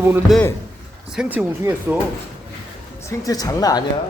보는데 생체 우승했어. 생체 장난 아니야.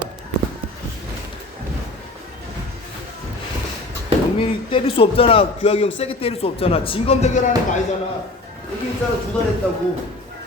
영민이 때릴 수 없잖아. 규학이 형 세게 때릴 수 없잖아. 진검 대결하는 거 아니잖아. 여기 있잖아 두 달 했다고.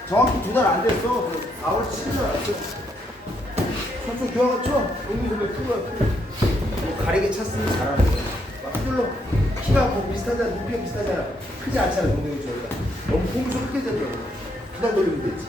정확히 두 달 안 됐어. 4월 7일 날 왔어. 선수 규학아 쳐. 영민이 선배 풀어야 뭐 가리게 찼으면 잘하는 거야. 막 뚫러. 키가 뭐 비슷하잖아. 눈피가 비슷하잖아. 크지 않잖아. 동생이 저희가. 너무 좀 크게 되더라고. 그냥 돌리면 되지.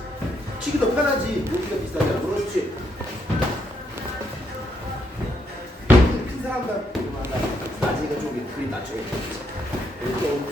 치기 더 편하지. 높이가 비슷하잖아. 그렇지. 큰 사람들 나지가 좀 그리 낮춰야 돼. 이렇게 너무.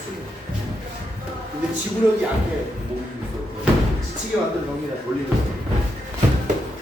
근데 지구력이 약해. 몸이 좀 있어. 지치게 만드는 놈이나 돌리는 거.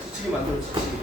지치게 만들어 지치게.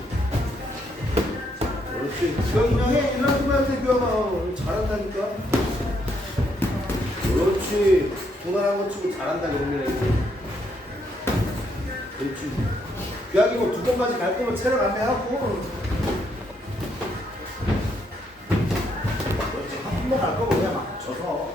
그렇지. 지금 그냥 해. 일라스마한테 교환아. 잘한다니까. 그렇지. 도난한 거 치고 잘한다, 영민아 이제. 그렇지. 귀하게 뭐두 번까지 갈 거면 체력 안배 하고. 그렇지. 한번갈 거면 그냥 막 져서.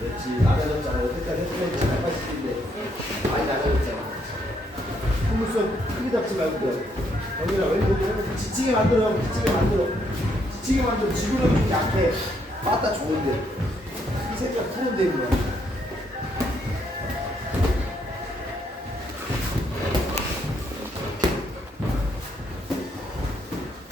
그렇지. 낮아졌잖아. 여태까지 했으면 잘 빠지는데. 많이 낮아졌잖아. hum물선 크게 잡지 말고. 영민아, 왼손으로 지치게 만들어. 지치게 만들어. 지치게 만들어. 지구력이 좀 약해. 빠따 좋은데. 이 새끼가 푸는데, 이거.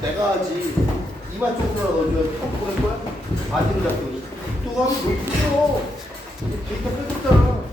내가 하지. 이마 쪽으로 던져. 턱 보낼 거야? 바지로 잡더니. 붙어가면 너 힘들어. 데이터 빼줬잖아.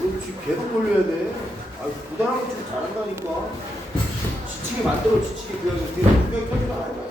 그렇지. 계속 돌려야 돼. 아, 부단한 거 치고 잘한다니까. 지치게 만들어, 지치게. 그냥 이렇게. 그냥 터지가 아니야.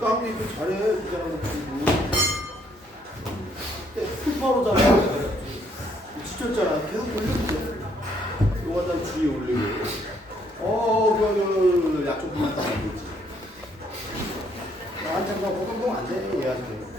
까미도 잘해. 부단한 거 치고. 풀파로 잡아. 지쳤잖아. 계속 올리면 돼. 다 주위에 올리고. 어, 그, 그, 약좀 부른다. 안 되지. 나 한참 가고 운동 안 돼, 얘한테.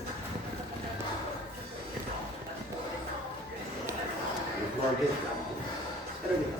그거한테 체력이 나.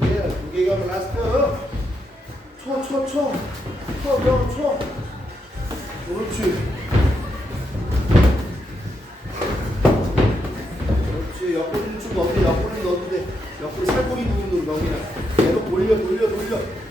네, 두 개가 면 라스트. 쳐, 쳐, 쳐. 쳐, 명, 쳐. 그렇지. 그렇지.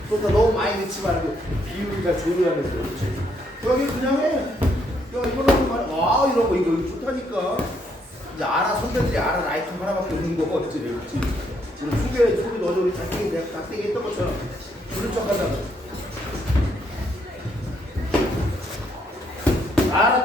그러다 너무 많이 넣지 말고, 비율을 잘 조절하면서. 그렇지. 여기 그냥 해. 야, 이거 너무 많이, 와, 이런 거, 이거, 좋다니까. 이제 알아, 선배들이 알아, 라이트 하나밖에 없는 거, 그렇지. 그렇지. 지금 수교에 소리 넣어줘, 우리 닭대기, 내가 닭대기 했던 것처럼. 부른 척 한다고.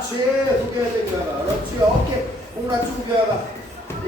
그렇지 소개해야 되니까 그렇지 어깨 목 낮추고 배워가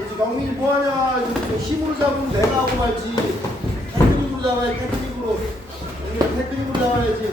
이제 경민이 뭐하냐 힘으로 잡으면 내가 하고 말지 테크닉으로 잡아야지 테크닉으로 경민이 테크닉으로 잡아야지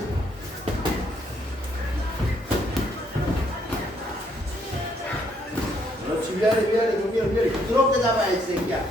그렇지 미안해 미안해 경민아 미안해 부드럽게 잡아야지 새끼야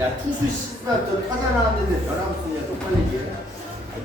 야 투수 씨발 저 타자 나왔는데 변함없으냐 쪽팔리게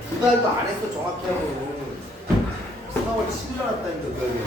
두 달도 안 했어 정확히 하고 4월 7일 알았다니까 그게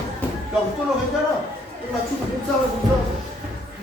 야 웃돌아 괜찮아 나 축구 몸싸움에 몸싸움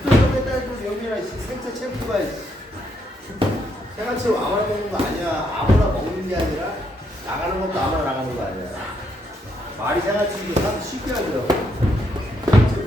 웃돌아 맨날 그 여기나 생체 챔프가 생활체로 아무나 먹는 거 아니야 아무나 먹는 게 아니라 나가는 것도 아무나 나가는 거 아니야 말이 생활체인데 사람 쉽게 하죠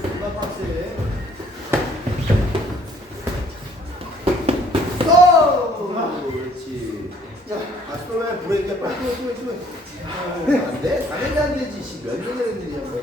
존나 빡세 또 그렇지 야 다시 또왜 브레이크야 빨리 또 해, 또 해, 또 해. 안 돼? 당연히 안 되지. 씨, 몇 년을 했는지 한번.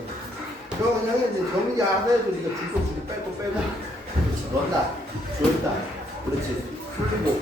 저 그냥 해. 이제 경민이 알아서 해도 네가 줄거 줄이 빼고 빼고. 그렇지. 풀리고.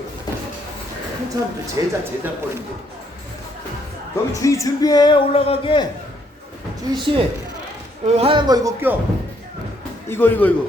한참 그 제자 제자 거리인데. 여기 주희 준비해 올라가게. 주희 씨. 어, 하얀 거 이거 껴. 이거 이거 이거.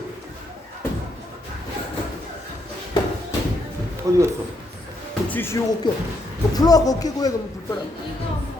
어디 갔어? 그 주희 씨 요거 껴. 그거 풀어 그거 끼고 해 그러면 불편해.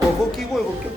어 그거 끼고 이거 껴.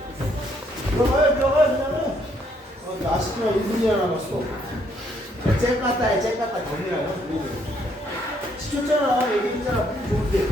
들어가요 들어가요 그냥 해. 어, 아쉽지만 1분이나 남았어. 쨍 같다 해쨍 같다 경리라요. 시켰잖아 얘기했잖아 물 좋은데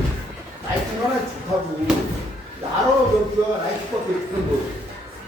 라이트가 하나 좋다고. 알아 경주가 라이트밖에 없는 거.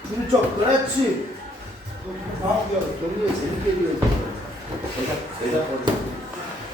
불쩍 그렇지. 방학이야 경리가 재밌게 해줘야지. 대작 대작거리.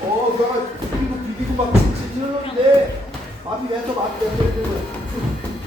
어 내가 비비고 비비고 막 찔렀는데 밥이 왜또 밥이 왜 떨리는 거야.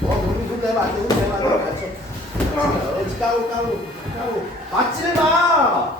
어 경리 손 대면 안 돼. 손 대면 안 돼. 맞춰. 그렇지 까고 까고 까고 맞지 마.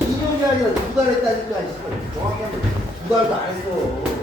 2년이 아니라 두 달 했다니까 하면 두 달도 안 했어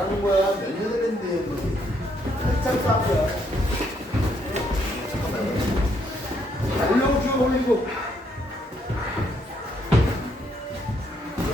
잘하는 거야. 몇 년을 했는데 쌓은 거야. 잠깐만 올려고 쭉 올리고.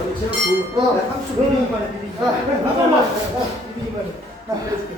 여기 체력 좋은 거 어, 30초 비비기만 해 비비기만 해 비비기만 해 비비기만 해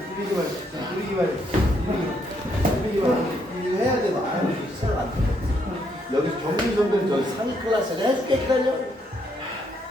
비비기만 해 비비기만 해 비비기만 해 이거 해야 돼. 너안 하면 시작 안 돼. 여기 경리 선배는 저기 상위 클래스를 해줄게 기다려.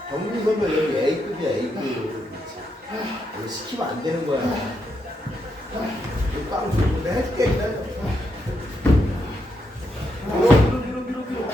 경리 선배 여기 A급이야 A급. 여기 시키면 안 되는 거야. 깡 주고 내가 해줄게 기다려. 밀어 밀어 밀어 밀어 밀어.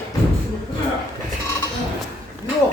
밀어.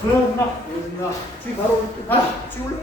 그러구나. 밀어. 주위 바로 올게. 아, 주위 올라.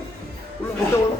올라 못다 올라.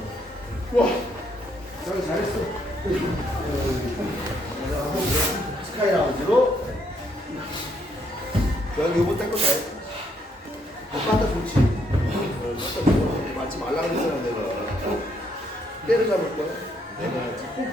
와. 저기 잘했어. 스카이라운지로 여기 요거 뗄거 다 했어. 때려잡을 거야. 내가 찍고.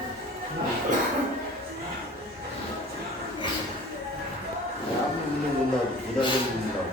아무 운동 못 나고 두달 정도 운다고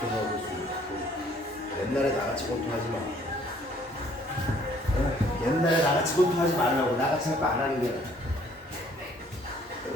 걱정하고 있어. 옛날에 나같이 권투하지 마. 어, 옛날에 나같이 권투하지 말라고 나같이 할 거 안 하는 게.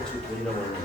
지금 돈이나 벌는 거지.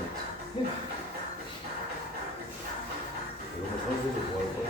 이러면 선수들 뭐할 거야?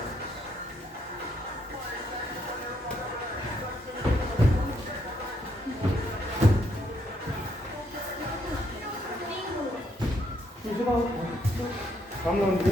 다음 라운드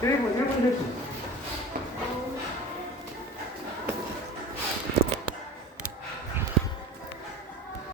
1분 1분 했어.